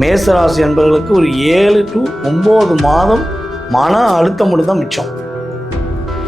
மேசராசி என்பவர்களுக்கு ஒரு ஏழு டு ஒம்பது மாதம் மன அழுத்தம் மட்டும் தான் மிச்சம்.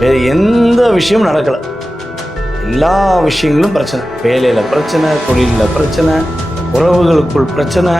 வேறு எந்த விஷயமும் நடக்கலை. எல்லா விஷயங்களும் பிரச்சனை. வேலையில் பிரச்சனை தொழிலில் பிரச்சனை உறவுகளுக்குள் பிரச்சனை.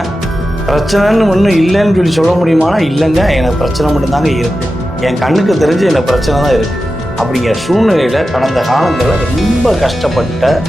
பிரச்சனைன்னு ஒன்றும் இல்லைன்னு சொல்லி சொல்ல முடியுமானா இல்லைங்க. எனக்கு பிரச்சனை மட்டும்தாங்க இருக்குது என் கண்ணுக்கு தெரிஞ்சு எனக்கு பிரச்சனை தான் இருக்குது அப்படிங்கிற சூழ்நிலையில் கடந்த காலங்களில் ரொம்ப கஷ்டப்பட்ட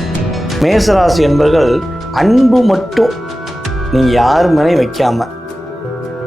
மேசராசி என்பர்கள் அன்பு மட்டும் நீங்கள் யார் மேலேயும் வைக்காம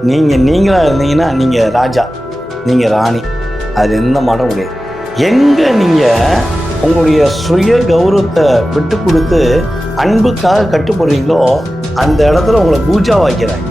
நீங்கள் நீங்களாக இருந்தீங்கன்னா நீங்கள் ராஜா நீங்கள் ராணி. அது எந்த மாற்றம் முடியாது எங்கே நீங்கள் உங்களுடைய சுய கௌரவத்தை விட்டு கொடுத்து அன்புக்காக கட்டுப்படுறீங்களோ அந்த இடத்துல உங்களை பூஜா வைக்கிறாங்க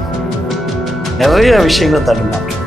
நிறைய விஷயங்களை தடுமாற்றம்.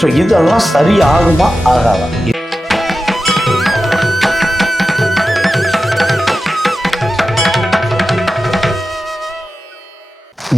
ஸோ இதெல்லாம் சரி ஆகுமா ஆகாதா?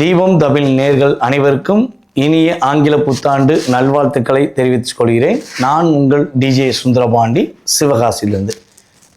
தீபம் தமிழ் நேர்கள் அனைவருக்கும் இனிய ஆங்கில புத்தாண்டு நல்வாழ்த்துக்களை தெரிவித்துக் கொள்கிறேன். நான் உங்கள் டிஜே சுந்தரபாண்டி சிவகாசியிலிருந்து.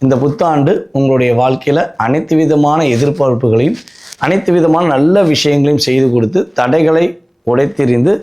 இந்த புத்தாண்டு உங்களுடைய வாழ்க்கையில் அனைத்து விதமான எதிர்பார்ப்புகளையும் அனைத்து விதமான நல்ல விஷயங்களையும் செய்து கொடுத்து தடைகளை உடைத்தெறிந்து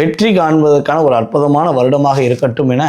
வெற்றி காண்பதற்கான ஒரு அற்புதமான வருடமாக இருக்கட்டும் என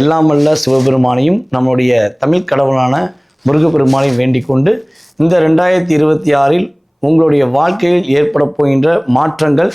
எல்லாமல்ல சிவபெருமானையும் நம்முடைய தமிழ் கடவுளான முருகப்பெருமானையும் வேண்டிக் கொண்டு இந்த ரெண்டாயிரத்தி இருபத்தி ஆறில் உங்களுடைய வாழ்க்கையில் ஏற்பட போகின்ற மாற்றங்கள்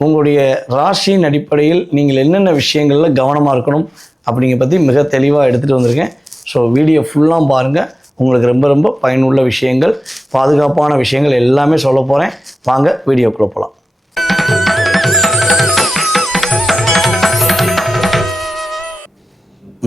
உங்களுடைய ராசியின் அடிப்படையில் நீங்கள் என்னென்ன விஷயங்களில் கவனமாக இருக்கணும் அப்படிங்கிற பற்றி மிக தெளிவாக எடுத்துகிட்டு வந்திருக்கேன். ஸோ வீடியோ ஃபுல்லாக பாருங்கள் உங்களுக்கு ரொம்ப ரொம்ப பயனுள்ள விஷயங்கள் பாதுகாப்பான விஷயங்கள் எல்லாமே சொல்ல போகிறேன் வாங்க வீடியோக்குள்ளே போகலாம்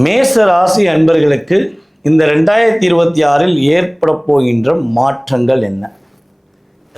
மேச ராசி அன்பர்களுக்கு இந்த ரெண்டாயிரத்தி இருபத்தி ஆறில் ஏற்பட போகின்ற மாற்றங்கள் என்ன?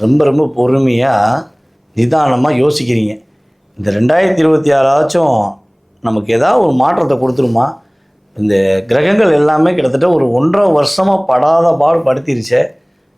ரொம்ப ரொம்ப பொறுமையாக நிதானமாக யோசிக்கிறீங்க. இந்த ரெண்டாயிரத்தி இருபத்தி ஆறாச்சும் நமக்கு ஏதாவது ஒரு மாற்றத்தை கொடுத்துருமா? இந்த கிரகங்கள் எல்லாமே கிட்டத்தட்ட ஒரு ஒன்றரை வருஷமாக படாத பாடு படுத்திருச்சே.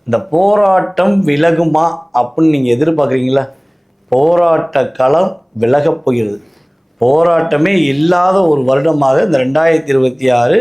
இந்த போராட்டம் விலகுமா அப்படின்னு நீங்கள் எதிர்பார்க்குறீங்களா? போராட்ட களம் விலகப் போகிறது. போராட்டமே இல்லாத ஒரு வருடமாக இந்த ரெண்டாயிரத்தி இருபத்தி ஆறு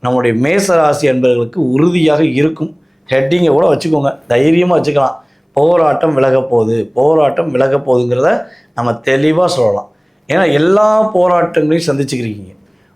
நம்முடைய மேச ராசி என்பவர்களுக்கு உறுதியாக இருக்கும். ஹெட்டிங்கை கூட வச்சுக்கோங்க. தைரியமாக வச்சுக்கலாம். போராட்டம் விலக போகுது. போராட்டம் விலக போகுதுங்கிறத நம்ம தெளிவாக சொல்லலாம். ஏன்னா எல்லா போராட்டங்களையும் சந்திச்சுக்கிறீங்க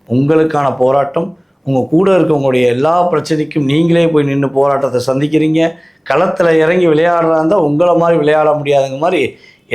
உங்களுக்கான போராட்டம் உங்கள் கூட இருக்கவங்களுடைய எல்லா பிரச்சனைக்கும் நீங்களே போய் நின்று போராட்டத்தை சந்திக்கிறீங்க. களத்தில் இறங்கி விளையாடுறதா இருந்தால் உங்களை மாதிரி விளையாட முடியாதுங்க மாதிரி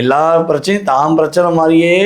எல்லா பிரச்சனையும் தான் பிரச்சனை மாதிரியே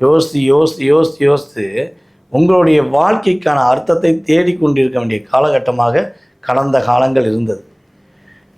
யோசித்து யோசித்து யோசித்து யோசித்து உங்களுடைய வாழ்க்கைக்கான அர்த்தத்தை தேடிக்கொண்டிருக்க வேண்டிய காலகட்டமாக கடந்த காலங்கள் இருந்தது.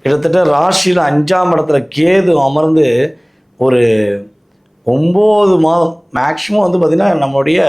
கிட்டத்தட்ட ராசியில் அஞ்சாம் இடத்துல கேது அமர்ந்து ஒரு ஒம்பது மாதம் மேக்ஸிமம் வந்து பார்த்திங்கன்னா நம்மளுடைய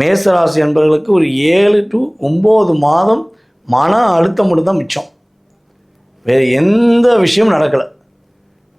மேசராசி என்பவர்களுக்கு ஒரு ஏழு டு ஒம்பது மாதம் மன அழுத்தம் மட்டும் தான் மிச்சம். வேறு எந்த விஷயமும் நடக்கலை.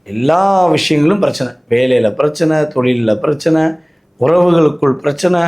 எல்லா விஷயங்களும் பிரச்சனை. வேலையில் பிரச்சனை தொழிலில் பிரச்சனை உறவுகளுக்குள் பிரச்சனை.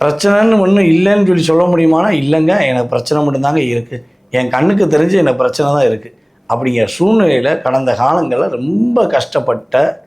பிரச்சனைன்னு ஒன்றும் இல்லைன்னு சொல்லி சொல்ல முடியுமானா இல்லைங்க. எனக்கு பிரச்சனை மட்டும்தாங்க இருக்குது என் கண்ணுக்கு தெரிஞ்சு எனக்கு பிரச்சனை தான் இருக்குது அப்படிங்கிற சூழ்நிலையில் கடந்த காலங்களில் ரொம்ப கஷ்டப்பட்ட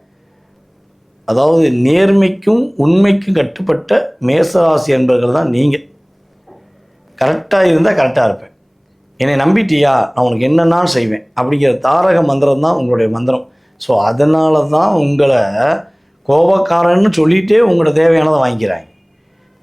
அதாவது நேர்மைக்கும் உண்மைக்கும் கட்டுப்பட்ட மேசராசி என்பவர்கள் தான் நீங்கள் கரெக்டாக இருந்தால் கரெக்டாக இருப்பேன். என்னை நம்பிட்டியா? நான் உனக்கு என்னென்னாலும் செய்வேன்? அப்படிங்கிற தாரக மந்திரம் தான் உங்களுடைய மந்திரம். ஸோ அதனால தான் உங்களை கோபக்காரன்னு சொல்லிகிட்டே உங்களோட தேவையானதை வாங்கிக்கிறாங்க.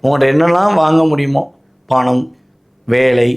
உங்கள்கிட்ட என்னெல்லாம் வாங்க முடியுமோ? பணம் வேலை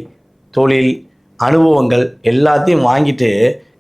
தொழில் அனுபவங்கள் எல்லாத்தையும் வாங்கிட்டு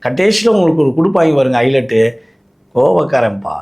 கட்டேஷில் உங்களுக்கு ஒரு கொடுப்பாங்க பாருங்க ஹைலைட்டு கோபக்காரன்ப்பா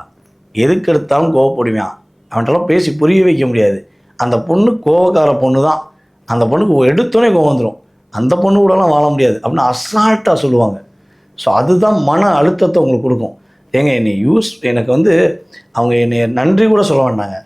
எதுக்கு எடுத்தாலும் கோவப்படுவான். அவன்கிட்டலாம் பேசி புரிய வைக்க முடியாது. அந்த பொண்ணு கோவக்கார பொண்ணு தான் அந்த பொண்ணுக்கு எடுத்தோன்னே கோவம் வந்துடும் அந்த பொண்ணு கூடலாம் வாழ முடியாது அப்படின்னு அசால்ட்டாக சொல்லுவாங்க. ஸோ அதுதான் மன அழுத்தத்தை உங்களுக்கு கொடுக்கும். ஏங்க என்னை யூஸ் எனக்கு வந்து அவங்க என்னை நன்றி கூட சொல்ல வேண்டாங்க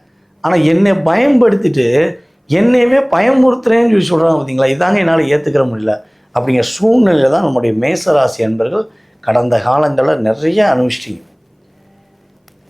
ஆனால் என்னை பயன்படுத்திட்டு என்னையவே பயமுறுத்துறேன்னு சொல்லி சொல்கிறாங்க பார்த்தீங்களா இதாங்க என்னால் ஏற்றுக்கிற முடியல. அப்படிங்கிற சூழ்நிலையில் தான் நம்முடைய மேசராசி அன்பர்கள் கடந்த காலங்களில் நிறைய அனுபவிச்சிட்டீங்க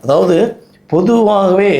அதாவது பொதுவாகவே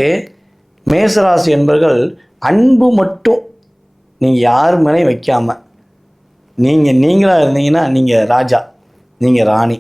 மேசராசி என்பர்கள் அன்பு மட்டும் நீங்கள் யார் மேலேயும் வைக்காமல் நீங்கள் நீங்களாக இருந்தீங்கன்னா நீங்கள் ராஜா நீங்கள் ராணி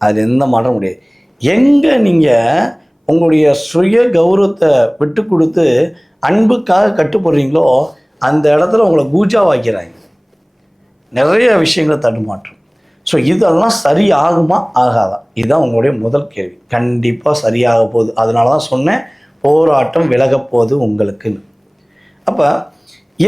அது எந்த மாற்றம் முடியாது எங்கே நீங்கள் உங்களுடைய சுய கௌரவத்தை விட்டு கொடுத்து அன்புக்காக கட்டுப்படுறீங்களோ அந்த இடத்துல உங்களை பூஜா வைக்கிறாங்க நிறைய விஷயங்களை தடுமாற்றம். ஸோ இதெல்லாம் சரி ஆகுமா ஆகாதா. இதுதான் உங்களுடைய முதல் கேள்வி. கண்டிப்பாக சரியாக போகுது. அதனால தான் சொன்னேன் போராட்டம் விலகப்போகுது உங்களுக்குன்னு. அப்போ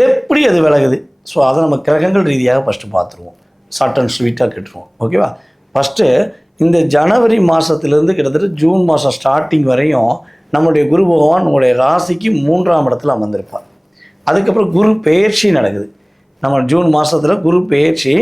எப்படி அது விலகுது? ஸோ அதை நம்ம கிரகங்கள் ரீதியாக ஃபஸ்ட்டு பார்த்துருவோம். ஷார்ட் அண்ட் ஸ்வீட்டாக கட்டுருவோம். ஓகேவா ஃபஸ்ட்டு இந்த ஜனவரி மாதத்துலேருந்து கிட்டத்தட்ட ஜூன் மாதம் ஸ்டார்டிங் வரையும் நம்முடைய குரு பகவான் உங்களுடைய ராசிக்கு மூன்றாம் இடத்துல அமர்ந்திருப்பார். அதுக்கப்புறம் குரு பெயர்ச்சி நடக்குது. நம்ம ஜூன் மாதத்தில் குரு பெயர்ச்சி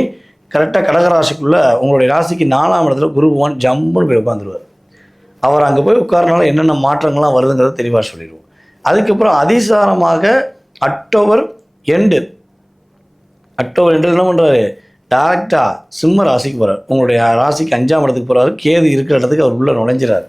கரெக்டாக கடகராசிக்குள்ளே உங்களுடைய ராசிக்கு நாலாம் இடத்துல குரு பகவான் ஜம்முன்னு போய் உட்காந்துருவார் அவர் அங்கே போய் உட்காரனால என்னென்ன மாற்றங்கள்லாம் வருதுங்கிறத தெளிவாக சொல்லிடுவோம். அதுக்கப்புறம் அதிசாரமாக அக்டோபர் எண்டு அக்டோபர் எண்டில் என்ன பண்ணுறாரு டேரெக்டாக சிம்ம ராசிக்கு போகிறார் உங்களுடைய ராசிக்கு அஞ்சாம் இடத்துக்கு போகிறாரு கேது இருக்கிற இடத்துக்கு அவர் உள்ளே நுழைஞ்சிறாரு.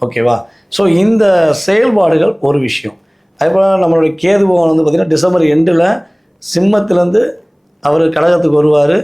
ஓகேவா ஸோ இந்த செயல்பாடுகள் ஒரு விஷயம். அதே போல் நம்மளுடைய கேது பகவான் வந்து பார்த்திங்கன்னா டிசம்பர் எண்டில் சிம்மத்திலேருந்து அவர் கடகத்துக்கு வருவார்.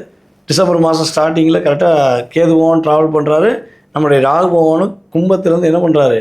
டிசம்பர் மாதம் ஸ்டார்டிங்கில் கரெக்டாக கேது ட்ராவல் பண்ணுறாரு நம்முடைய ராகு பகவானும் கும்பத்துலேருந்து என்ன பண்ணுறாரு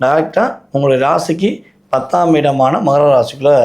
டேரெக்டாக உங்களுடைய ராசிக்கு பத்தாம் இடமான மகர ராசிக்குள்ளே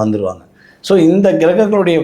வந்துடுவாங்க ஸோ இந்த கிரகங்களுடைய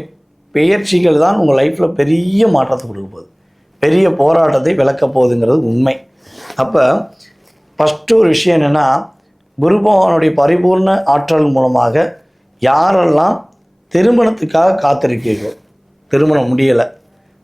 பெயர்ச்சிகள் தான் உங்கள் லைஃப்பில் பெரிய மாற்றத்தை கொடுக்க போகுது. பெரிய போராட்டத்தை விளக்க போகுதுங்கிறது உண்மை. அப்போ ஃபஸ்ட்டு ஒரு விஷயம் என்னென்னா குரு பகவானுடைய பரிபூர்ண ஆற்றல் மூலமாக யாரெல்லாம் திருமணத்துக்காக காத்திருக்கீர்கள். திருமணம் முடியலை.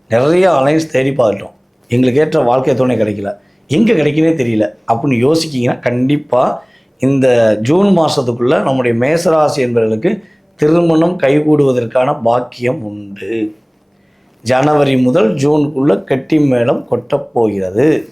நிறைய அலைன்ஸ் தேடி பார்த்துட்டோம். எங்களுக்கு ஏற்ற வாழ்க்கை துணை கிடைக்கல. எங்கே கிடைக்கவே தெரியல. அப்படின்னு யோசிக்கிங்கன்னா கண்டிப்பாக இந்த ஜூன் மாதத்துக்குள்ளே நம்முடைய மேசராசி என்பவர்களுக்கு திருமணம் கைகூடுவதற்கான பாக்கியம் உண்டு. ஜனவரி முதல் ஜூனுக்குள்ளே கட்டி மேளம் கொட்டப் போகிறது.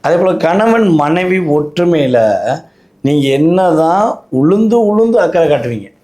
அதே போல் கணவன் மனைவி ஒற்றுமையில் நீங்கள் என்ன தான் உளுந்து உளுந்து அக்கறை காட்டுவீங்க.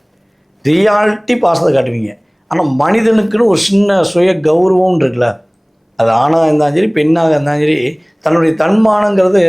ரியாலிட்டி பாசத்தை காட்டுவீங்க. ஆனால் மனிதனுக்குன்னு ஒரு சின்ன சுய கௌரவம் இருக்குல்ல அது ஆணாக இருந்தாலும் சரி பெண்ணாக இருந்தாலும் சரி தன்னுடைய தன்மானங்கிறது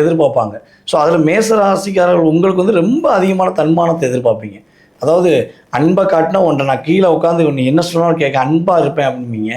எதிர்பார்ப்பாங்க. ஸோ அதில் மேச ராசிக்காரர்கள் உங்களுக்கு வந்து ரொம்ப அதிகமான தன்மானத்தை எதிர்பார்ப்பீங்க. அதாவது அன்பை காட்டினா உன்னை நான் கீழே உட்காந்து நீ என்ன சொன்னாலும் கேட்க அன்பாக இருப்பேன் அப்படிம்பீங்க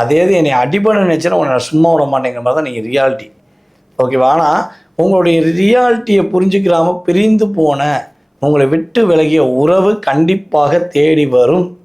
அதே இது என்னை அடிபட நினச்சேன்னா உன்னை சும்மா விட மாட்டேங்கிற மாதிரி தான் நீங்கள் ரியாலிட்டி ஓகேவா ஆனால் உங்களுடைய ரியாலிட்டியை புரிஞ்சுக்கிறாமல் பிரிந்து போன உங்களை விட்டு விலகிய உறவு கண்டிப்பாக தேடி வரும்.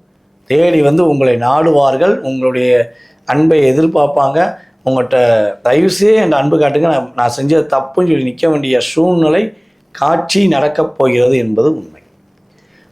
தேடி வந்து உங்களை நாடுவார்கள். உங்களுடைய அன்பை எதிர்பார்ப்பாங்க. உங்கள்கிட்ட தயவுசே என் அன்பு காட்டுங்க. நான் நான் செஞ்ச தப்புன்னு சொல்லி நிற்க வேண்டிய சூழ்நிலை காட்சி நடக்கப் போகிறது என்பது உண்மை.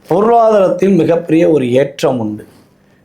பொருளாதாரத்தில் மிகப்பெரிய ஒரு ஏற்றம் உண்டு.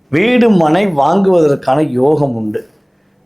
வீடு மனை வாங்குவதற்கான யோகம் உண்டு.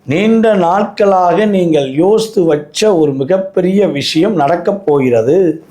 நீண்ட நாட்களாக நீங்கள் யோசித்து வச்ச ஒரு மிகப்பெரிய விஷயம் நடக்கப் போகிறது.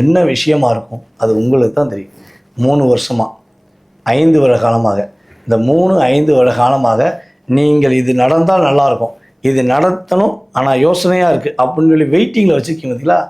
என்ன விஷயமா இருக்கும் அது உங்களுக்கு தான் தெரியும். மூணு வருஷமாக ஐந்து வருட காலமாக. இந்த மூணு ஐந்து வருட காலமாக நீங்கள் இது நடந்தால் நல்லாயிருக்கும் இது நடத்தணும் ஆனால் யோசனையாக இருக்குது அப்படின்னு சொல்லி வெயிட்டிங்கில் வச்சுருக்கீங்க பார்த்தீங்களா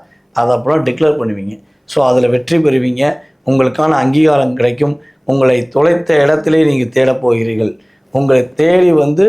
அதை அப்புறம் டிக்ளேர் பண்ணுவீங்க. ஸோ அதில் வெற்றி பெறுவீங்க. உங்களுக்கான அங்கீகாரம் கிடைக்கும். உங்களை தொலைத்த இடத்திலே நீங்கள் தேடப் போகிறீர்கள். உங்களை தேடி வந்து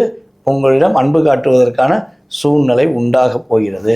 உங்களிடம் அன்பு காட்டுவதற்கான சூழ்நிலை உண்டாகப் போகிறது.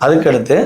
அதுக்கடுத்து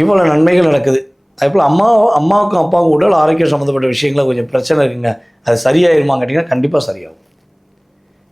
இவ்வளோ நன்மைகள் நடக்குது. அதேபோல் அம்மா அம்மாவுக்கும் அப்பாவுக்கும் உடல் ஆரோக்கியம் சம்மந்தப்பட்ட விஷயங்கள கொஞ்சம் பிரச்சனை இருக்குங்க. அது சரியாயிருமான்னு கேட்டிங்கன்னா கண்டிப்பாக சரியாகும்.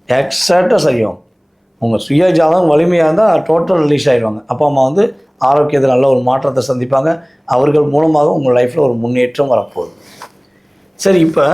எக்ஸாக்டாக சரியாகும். உங்கள் சுய ஜாதகம் வலிமையாக இருந்தால் டோட்டல் ரிலீஸ் ஆகிடுவாங்க அப்பா அம்மா வந்து ஆரோக்கியத்தில் நல்ல ஒரு மாற்றத்தை சந்திப்பாங்க. அவர்கள் மூலமாக உங்கள் லைஃப்பில் ஒரு முன்னேற்றம் வரப்போகுது. சரி இப்போ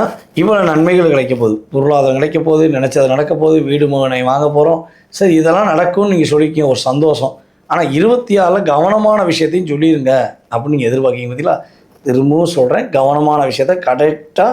இவ்வளோ நன்மைகள் கிடைக்க போகுது. பொருளாதாரம் கிடைக்க போகுது நினச்சது நடக்க போகுது வீடு மகனை வாங்க போகிறோம் சரி இதெல்லாம் நடக்கும்னு நீங்கள் சொல்லிக்கிங்க ஒரு சந்தோஷம். ஆனால் இருபத்தி ஆறில் கவனமான விஷயத்தையும் சொல்லிடுங்க அப்படின்னு நீங்கள் எதிர்பார்க்கீங்க பார்த்தீங்களா திரும்பவும் சொல்கிறேன் கவனமான விஷயத்த கரெக்டாக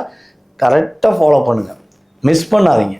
கரெக்டாக ஃபாலோ பண்ணுங்கள் மிஸ் பண்ணாதீங்க.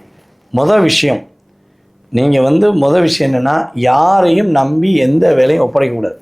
மொதல் விஷயம் நீங்கள் வந்து மொதல் விஷயம் என்னென்னா யாரையும் நம்பி எந்த வேலையும் ஒப்படைக்கக்கூடாது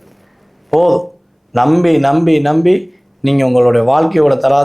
போதும். நம்பி நம்பி நம்பி நீங்கள் உங்களுடைய வாழ்க்கையோட தரா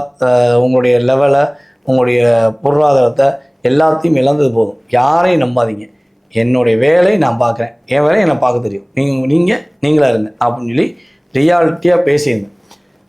உங்களுடைய லெவலை உங்களுடைய பொருளாதாரத்தை எல்லாத்தையும் இழந்தது போதும். யாரையும் நம்பாதீங்க. என்னுடைய வேலை நான் பார்க்குறேன். என் வேலையை என்னை பார்க்க தெரியும். நீங்கள் நீங்கள் நீங்களாக இருங்க. அப்படின்னு சொல்லி ரியாலிட்டியாக பேசியிருந்தேன்.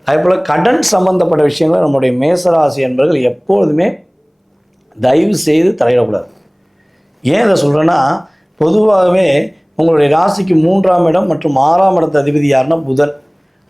அதே போல் கடன் சம்மந்தப்பட்ட விஷயங்களை நம்முடைய மேசராசி என்பவர்கள் எப்பொழுதுமே தயவு செய்து தலையிடக்கூடாது. ஏன் இதை சொல்கிறேன்னா பொதுவாகவே உங்களுடைய ராசிக்கு மூன்றாம் இடம் மற்றும் ஆறாம் இடத்து அதிபதி யாருன்னா புதன்.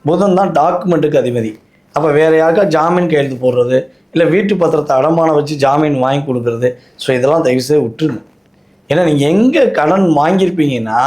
புதன் தான் டாக்குமெண்ட்டுக்கு அதிபதி. அப்போ வேறு யாருக்கா ஜாமீன் கையெழுத்து போடுறது? இல்லை வீட்டு பத்திரத்தை அடமானம் வச்சு ஜாமீன் வாங்கி கொடுக்குறது? ஸோ இதெல்லாம் தயவுசெய்து விட்டுருங்க. ஏன்னா நீங்கள் எங்கே கடன் வாங்கியிருப்பீங்கன்னா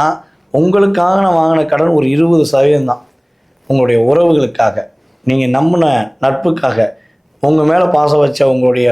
உங்களுக்காக நான் வாங்கின கடன் ஒரு இருபது சதவீதம் தான். உங்களுடைய உறவுகளுக்காக. நீங்கள் நம்பின நட்புக்காக. உங்கள் மேலே பாசம் வச்ச உங்களுடைய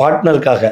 பார்ட்னருக்காக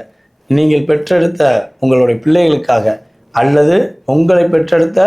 நீங்கள் பெற்றெடுத்த உங்களுடைய பிள்ளைகளுக்காக. அல்லது உங்களை பெற்றெடுத்த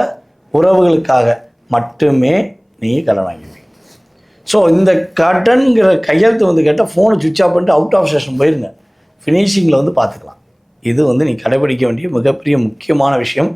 உறவுகளுக்காக மட்டுமே நீங்கள் கடன் வாங்கிடுவீங்க ஸோ இந்த கடன்கிற கையெழுத்து வந்து கேட்டால் ஃபோனை சுவிட்ச் ஆஃப் பண்ணிட்டு அவுட் ஆஃப் ஸ்டேஷன் போயிருங்க. ஃபினிஷிங்கில் வந்து பார்த்துக்கலாம். இது வந்து நீ கடைபிடிக்க வேண்டிய மிகப்பெரிய முக்கியமான விஷயம்.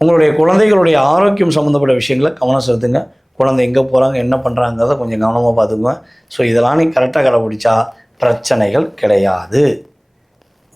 உங்களுடைய குழந்தைகளுடைய ஆரோக்கியம் சம்மந்தப்பட்ட விஷயங்களை கவனம் செலுத்துங்க. குழந்தை எங்கே போகிறாங்க என்ன பண்ணுறாங்கிறத கொஞ்சம் கவனமாக பார்த்துக்குங்க. ஸோ இதெல்லாம் நீ கரெக்டாக கடைபிடிச்சா பிரச்சனைகள் கிடையாது.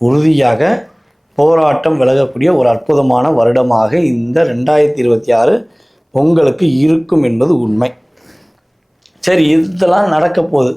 உறுதியாக போராட்டம் விலகக்கூடிய ஒரு அற்புதமான வருடமாக இந்த ரெண்டாயிரத்தி இருபத்தி ஆறு உங்களுக்கு இருக்கும் என்பது உண்மை. சரி இதெல்லாம் நடக்க போகுது.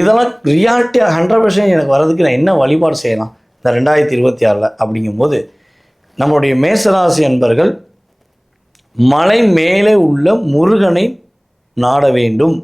இதெல்லாம் ரியாலிட்டியாக ஹண்ட்ரட் பர்சன்ட் எனக்கு வர்றதுக்கு நான் என்ன வழிபாடு செய்யலாம்? இந்த ரெண்டாயிரத்தி இருபத்தி ஆறில் அப்படிங்கும்போது நம்மளுடைய மேசராசி அன்பர்கள் மலை மேலே உள்ள முருகனை நாட வேண்டும்.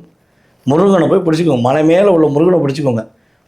முருகனை போய் பிடிச்சிக்கோங்க. மலை மேலே உள்ள முருகனை பிடிச்சிக்கோங்க.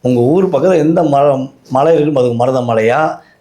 உங்கள் ஊர் பக்கத்தில் எந்த மலை மலை இருக்குது அதுக்கு மருத மலையா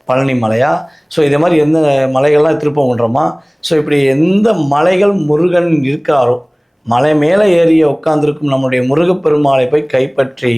பழனி மலையா? ஸோ இதே மாதிரி எந்த மலைகள்லாம் திருப்பங்குன்றமா ஸோ இப்படி எந்த மலைகள் முருகன் இருக்காரோ மலை மேலே ஏறி உட்காந்துருக்கும் நம்முடைய முருகப்பெருமாளை போய் கைப்பற்றி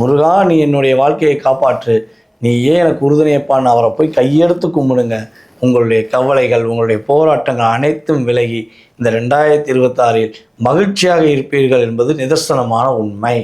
முருகா நீ என்னுடைய வாழ்க்கையை காப்பாற்று. நீ ஏன் எனக்கு உறுதுணையப்பான்னு அவரை போய் கையெடுத்து கும்பிடுங்க. உங்களுடைய கவலைகள் உங்களுடைய போராட்டங்கள் அனைத்தும் விலகி இந்த ரெண்டாயிரத்தி இருபத்தாறில் மகிழ்ச்சியாக இருப்பீர்கள் என்பது நிதர்சனமான உண்மை.